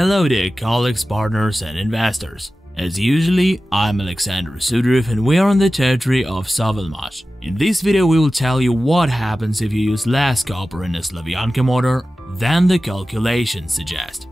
Hello dear colleagues, partners and investors. As usually, I'm Alexander Sudarev and we are on the territory of Sovelmash. In this video we will tell you what happens if you use less copper in a Slavyanka motor than the calculations suggest.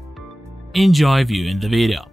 Enjoy viewing the video.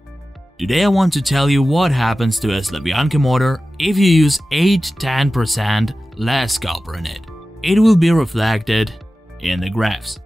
Today I want to tell you what happens to a Slavyanka motor if you use 8-10% less copper in it. It will be reflected in the graphs.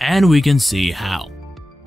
And we can see how.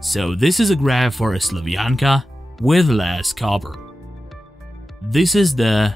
So this is a graph for a Slavyanka with less copper. This is the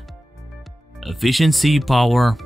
efficiency power.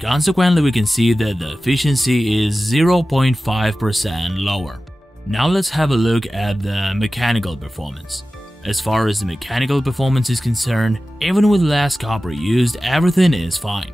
Consequently, we can see that the efficiency is 0.5% lower. Now let's have a look at the mechanical performance. As far as the mechanical performance is concerned, even with less copper used, everything is fine.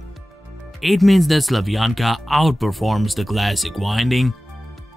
It means that Slavyanka outperforms the classic winding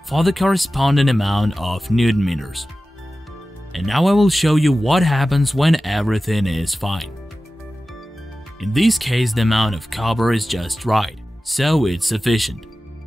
for the corresponding amount of Newton meters. And now I will show you what happens when everything is fine. In this case the amount of copper is just right, so it's sufficient.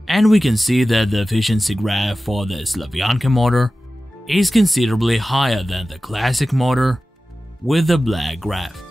And we can see that the efficiency graph for the Slavyanka motor is considerably higher than the classic motor with the black graph,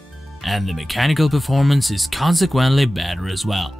and the mechanical performance is consequently better as well.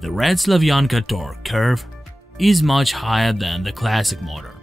The red Slavyanka torque curve is much higher than the classic motor.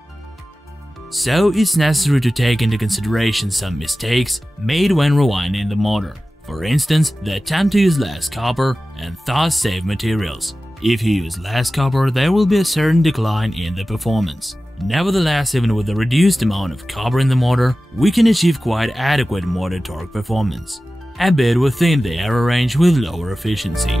So it's necessary to take into consideration some mistakes made when rewinding the motor. For instance, the attempt to use less copper and thus save materials. If you use less copper, there will be a certain decline in the performance. Nevertheless, even with a reduced amount of copper in the motor, we can achieve quite adequate motor torque performance, a bit within the error range with lower efficiency.